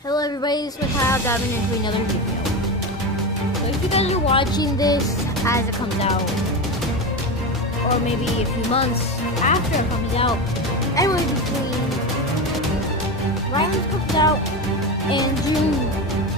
Hello everybody, this is Kyle diving into another video. So if you guys are watching this as it comes out, or maybe a few months after it comes out, anywhere between it comes out and June,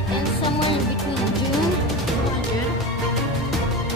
and somewhere in between June, and June,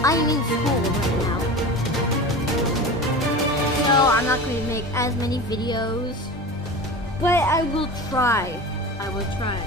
I'm in school right now. So I'm not going to make as many videos, but I will try. I will try.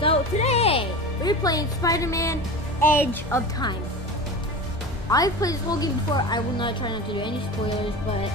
So today, we're playing Spider-Man Edge of Time. I've played this whole game before. I will not try not to do any spoilers, but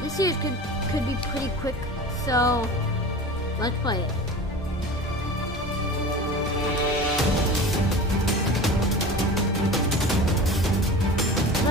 this series could could be pretty quick. So let's play it.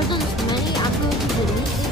This many. I'm going to delete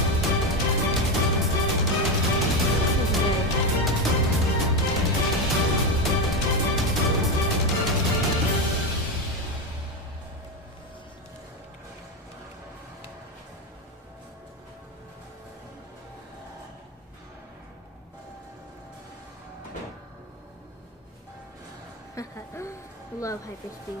Love hyperspeed.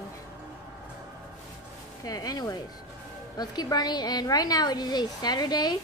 Okay, anyways. Let's keep running and right now it is a Saturday.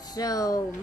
So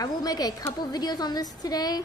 I will make a couple videos on this today.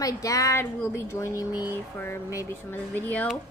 My dad will be joining me for maybe some other video.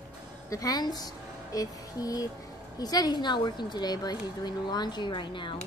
Depends if he he said he's not working today, but he's doing the laundry right now.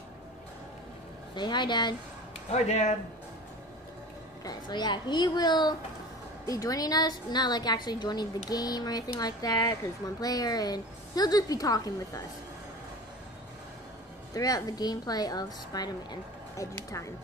Say hi, Dad. Hi, Dad. Okay, so yeah, he will be joining us. Not like actually joining the game or anything like that, because it's one player, and he'll just be talking with us throughout the gameplay of Spider-Man Edge of Time.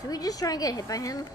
Should we just try and get hit by him?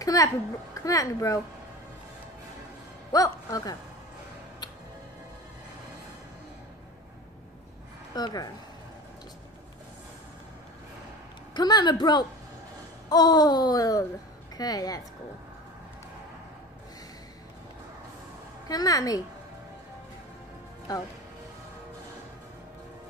Come at me, come at me, bro. Whoa, okay. Okay. Come at me, bro. Oh, okay, that's cool. Come at me. Oh.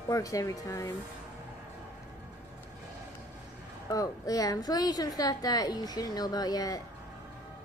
Works every time. Oh, yeah, I'm showing you some stuff that you shouldn't know about yet.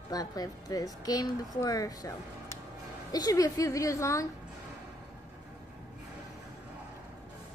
But I've played this game before, so. This should be a few videos long.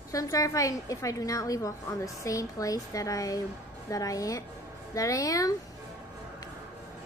So I'm sorry if I if I do not leave off on the same place that I that I am that I am.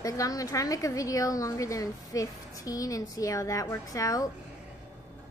Because I'm gonna try and make a video longer than 15 and see how that works out.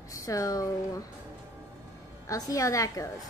So I'll see how that goes.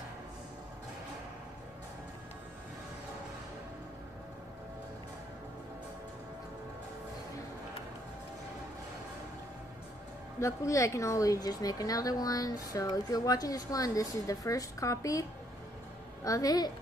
Luckily, I can always just make another one. So if you're watching this one, this is the first copy of it.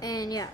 And yeah.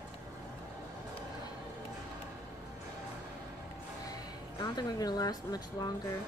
I don't think we're going to last much longer.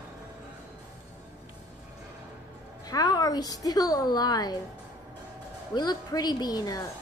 How are we still alive? We look pretty beaten up.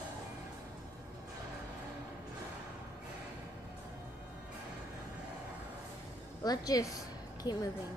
Let's just keep moving.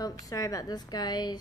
Oh, sorry about this, guys.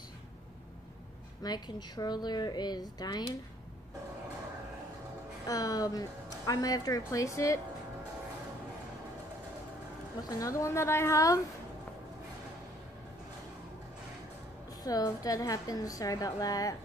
My controller is dying. Um, I might have to replace it with another one that I have. So if that happens, sorry about that.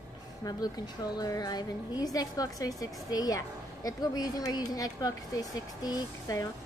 My blue controller, I haven't used Xbox 360. Yeah, that's what we're using. We're using Xbox 360 because I don't,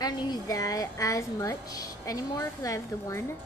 I don't use that as much anymore because I have the one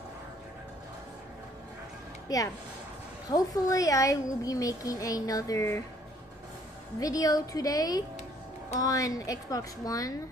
yeah, hopefully I will be making another video today on Xbox One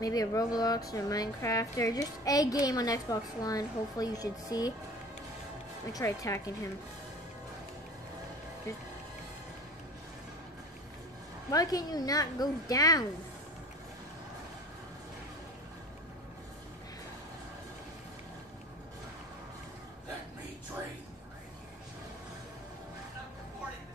maybe a Roblox or Minecraft or just a game on Xbox One. Hopefully you should see. Me try attacking him. Just... Why can't you not go down?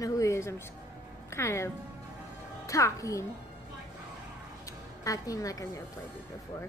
Know who he is. I'm just kind of talking, acting like I've never played this before.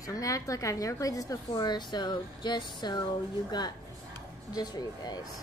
So I'm gonna act like I've never played this before. So just so you got, just for you guys.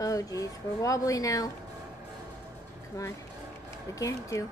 Oh geez, we're wobbly now. Come on, we can't do.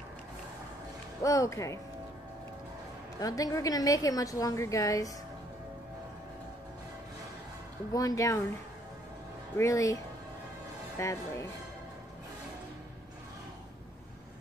Whoa, okay. Don't think we're gonna make it much longer, guys. We're going down really badly.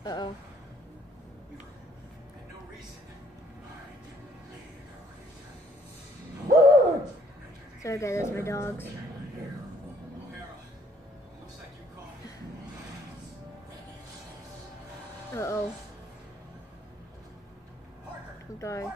Uh-oh. Sorry guys, that's my dogs. Uh-oh. I'm dying.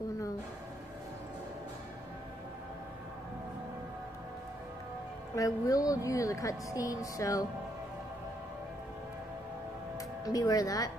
Oh no. I will use a cutscene, so beware that.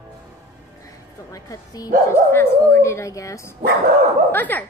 Don't like cutscenes, just fast forwarded, I guess. Buster!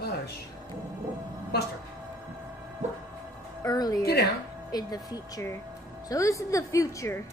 Hush. Buster. Earlier Get out. in the future. So this is the future.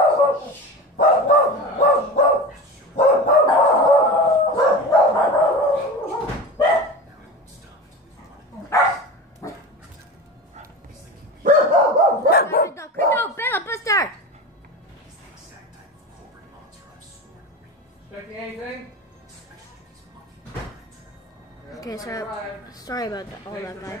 Sorry about that, all that, guys.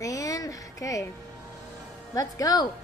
And okay, let's go.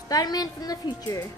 Spider-Man from the future.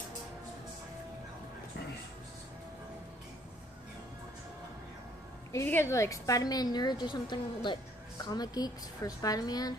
If you guys are like Spider-Man nerds or something, like comic geeks for Spider-Man,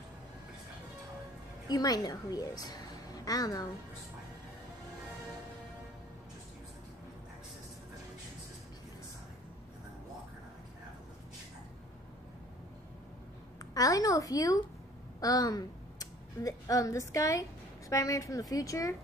you might know who he is. I don't know. I only know a few. Um, th um, this guy, Spider-Man from the future.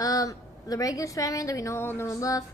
Um, the regular Spider-Man that we know all know and love. Got.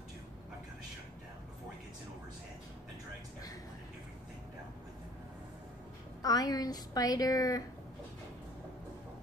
Iron Spider.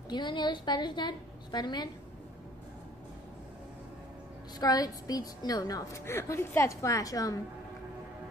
Do you know any other spiders, Dad? Spider-Man? Scarlet Speeds. No, no. That's Flash. Um,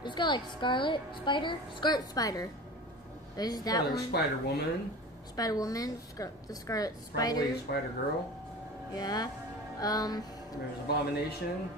this guy like Scarlet Spider. Scarlet Spider. There's that one. Spider Woman. Spider Woman. Scar- the Scarlet Spider. Probably Spider. Spider Girl. Yeah. Um. There's Abomination.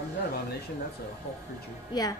Um, not Abomination. That's a Hulk creature. Yeah.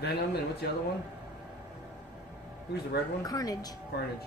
Venom and what's the other one? Who's the red one? Carnage. Carnage.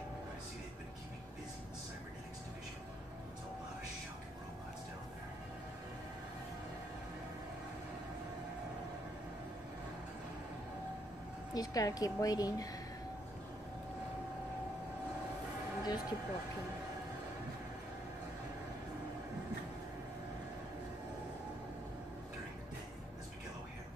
Just gotta keep waiting. And just keep walking.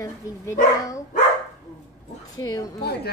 End of the video to Quiet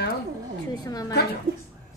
to some of my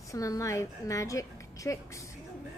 some of my magic tricks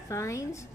vines.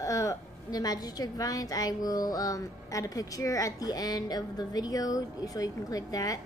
Uh, the magic trick vines. I will um, add a picture at the end of the video, so you can click that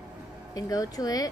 and go to it.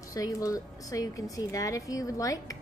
So you will so you can see that if you would like.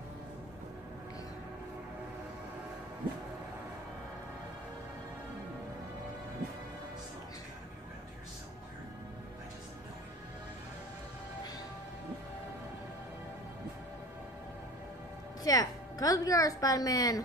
Are Spider-Man,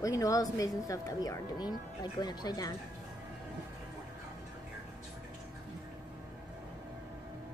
we can do all this amazing stuff that we are doing, like going upside down.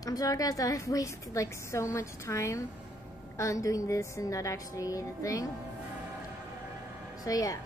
I'm sorry guys that I've wasted like so much time on doing this and not actually the thing. So yeah.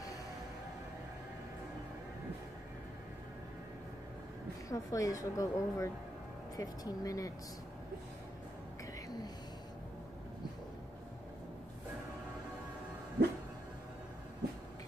Hopefully this will go over 15 minutes.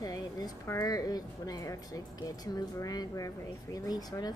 Okay, this part is when I actually get to move around wherever I freely, sort of.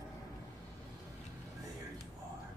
There you are.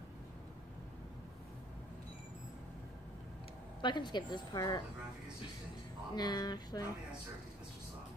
I can skip this part. No, actually. How may I serve you, Mr. Sloan?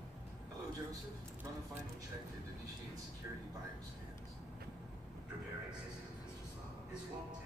Hello, Joseph. Run a final check and initiate security bioscans. Preparing system, Mr. Sloan. This won't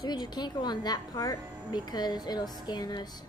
So we just can't go on that part because it'll scan us.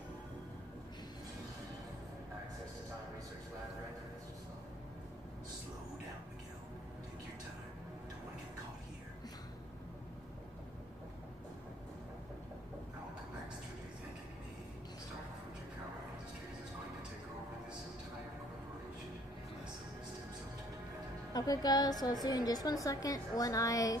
Okay guys, so I'll see you in just one second when I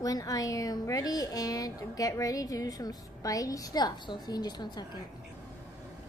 when I am ready and get ready to do some Spidey stuff. So I'll see you in just one second.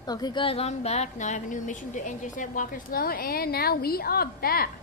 Okay guys, I'm back. Now I have a new mission to intercept Walker Sloan and now we are back.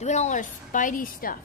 Doing all our Spidey stuff.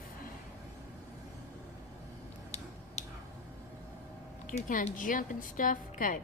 You kind of jump and stuff. Okay.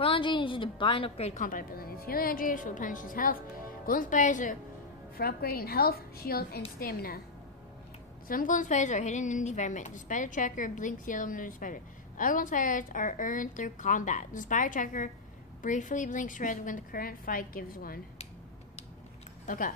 Uses to buy and upgrade combat abilities. Healing energies will replenish his health. Golden spiders are for upgrading health, shield, and stamina. Some golden spiders are hidden in the environment. The spider tracker blinks yellow in the illuminated spider. Other golden spiders are earned through combat. The spider tracker briefly blinks red when the current fight gives one. Okay.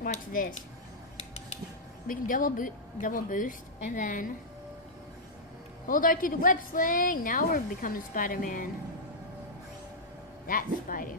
Watch this. We can double boot, double boost, and then hold R to the web sling. Now we're becoming Spider-Man. That's Spidey.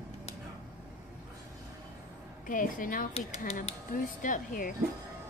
Okay, so now if we kind of boost up here.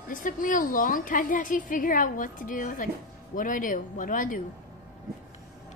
This took me a long time to actually figure out what to do. I was like, what do I do? What do I do?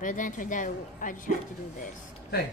But then it turned out I just had to do this. Hey,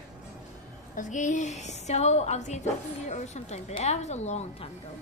I was getting so I was getting so confused or something, but that was a long time ago.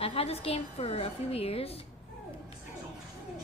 I've had this game for a few years,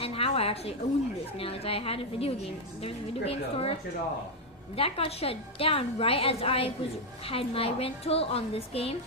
and how I actually own this now is I had a video game. There's a video game store knock it off. that got shut down right as I was had my rental on this game,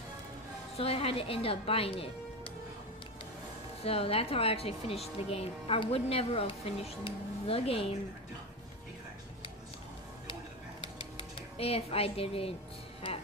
so I had to end up buying it. So that's how I actually finished the game. I would never have finished the game if I didn't.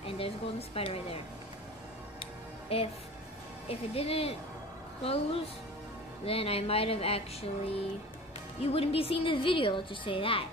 And there's a golden spider right there. If if it didn't close, then I might have actually. You wouldn't be seeing this video. Let's just say that.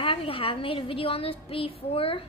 Actually have made a video on this before,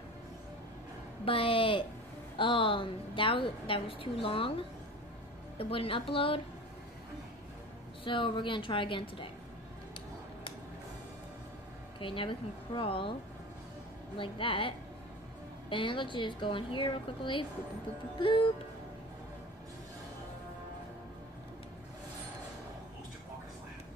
but um, that was, that was too long. It wouldn't upload, so we're gonna try again today. Okay, now we can crawl like that, and let's just go in here real quickly. Boop, boop, boop,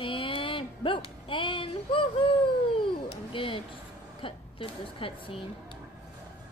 And boom! And woohoo! I'm gonna just cut through this cutscene.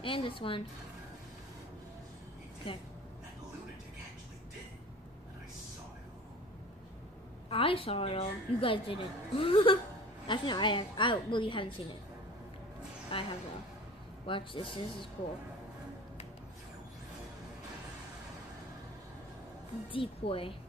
And this one. Okay. That lunatic actually did it. And I saw it all. I saw it all. You guys didn't. Actually, no, I, I, well, you haven't seen it. I have though. Watch this. This is cool. Decoy. Get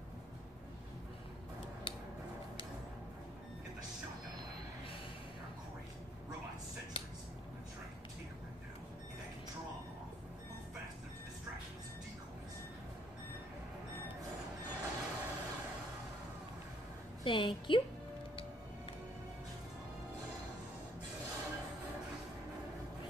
you.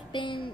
Spin.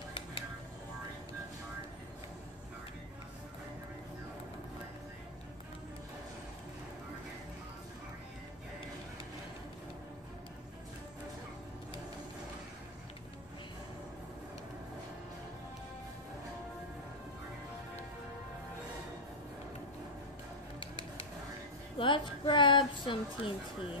some TNT.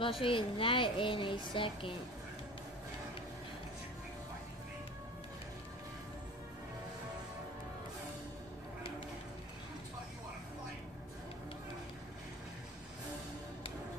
I'll show you that in a second.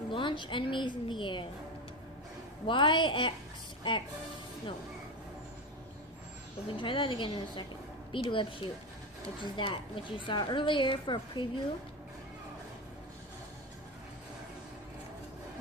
Launch enemies in the air. Y X X. No. We can try that again in a second bead web shoot, which is that, which you saw earlier for a preview.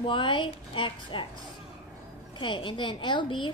Y, X, X. Okay, and then LB.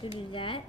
to do that.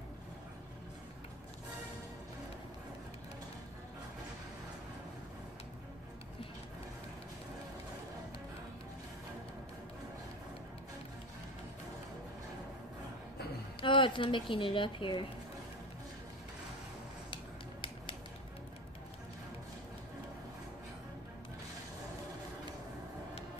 because I'm making it up here.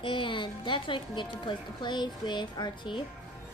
And that's how I can get to place to place with RT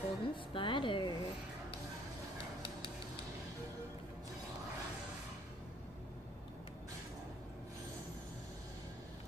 Golden Spider.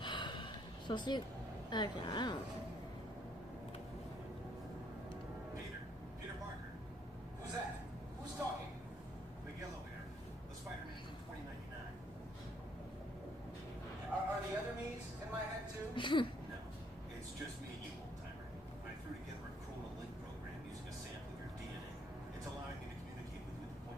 So see, okay, I don't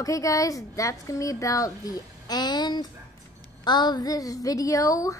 Okay, guys, that's going to be about the end of this video.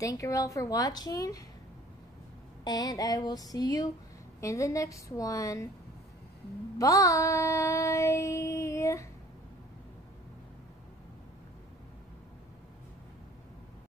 Thank you all for watching. And I will see you in the next one. Bye!